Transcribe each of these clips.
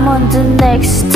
on the next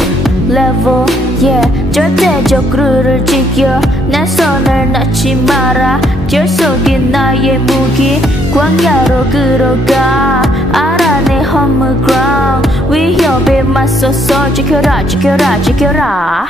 level. Yeah 절대적으로를 지켜 내 손을 놓지 마라. 결 속인 나의 무기 광야로 끌어가. 알아 내 home ground. 위협에 맞서서 지켜라 지켜라 지켜라.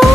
오,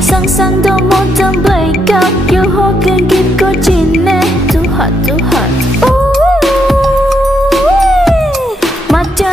상상도 못한 breakup. 유혹은 깊고 진해. Too hot too hot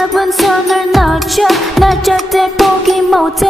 오, 맞잡은 손을 놓쳐 날 절대 포기 못해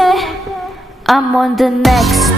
I'm on the next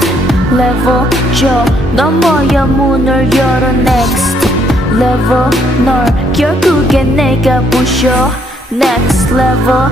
level 저 너머의 문을 열어 next level 널 결국엔 내가 부셔 next level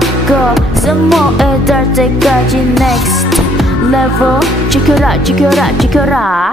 스모에 달 때까지 next level 지켜라 지켜라 지켜라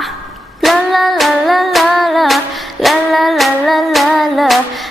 라라라라라라 라라라라라라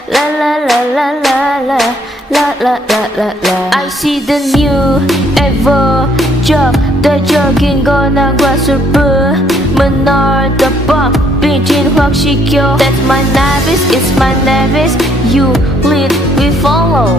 라라라라라라 라라라라라 I see the new ever 적대적인 권한과 슬픔은 널 덮어 빛인 확시켜 That's my novice, it's my novice You lead, we follow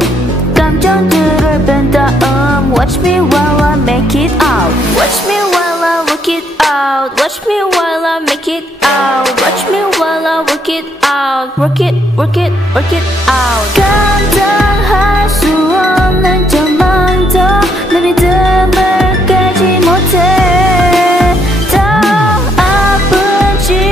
감정들을 뺀 다음 Watch me while I make it out Watch me while I work it out Watch me while I make it out Watch me while I work it out Work it, work it, work it out 감당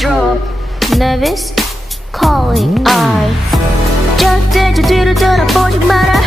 drop Nevis calling I 절대 저 뒤를 돌아보지 마라.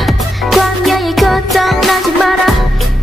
광야에 거듭나지 마라.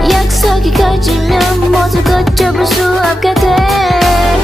약속이 가지면 모두 걷잡을 수 없게 돼.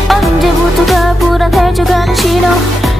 언제부터가 불안해져가는 신호.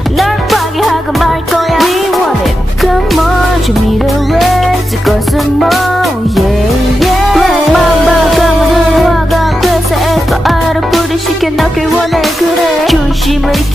날 파괴하고 말 거야. We want it. Come on show me the way. 그 것은 뭐 Yeah yeah. Black Mamba 화가 괴사해서 알아 뿌리시켜 넣길 원해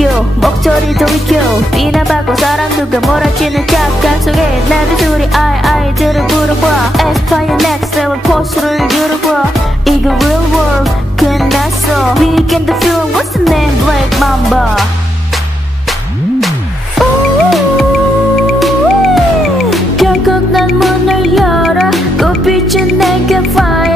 익혀 목소리도 익혀 비난받고 사람 누가 몰아치는 착각 속에 나를 소리 아이 아이들을 물어봐 Aspire next level 포스를 열어봐 이거 real world 끝났어 Begin to feel what's the name Black Mamba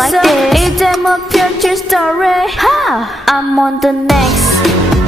미치겠어 like this. 이제 뭐 펼칠 story ha! I'm on the next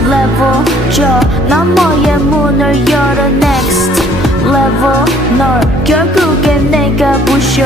level 저 너머의 문을 열어 next level 널 결국엔 내가 부셔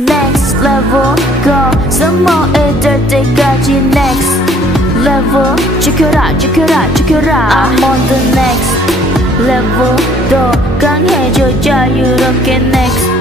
next level go 스모에 들 때까지 next level 지켜라 지켜라 지켜라 I'm on the next level 더 강해져 자유롭게 next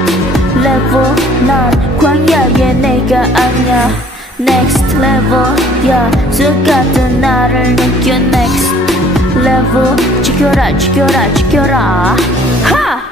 level 난 광야에 내가 아냐 next level 야수 같은 나를 느껴 next level 지켜라 지켜라 지켜라 하!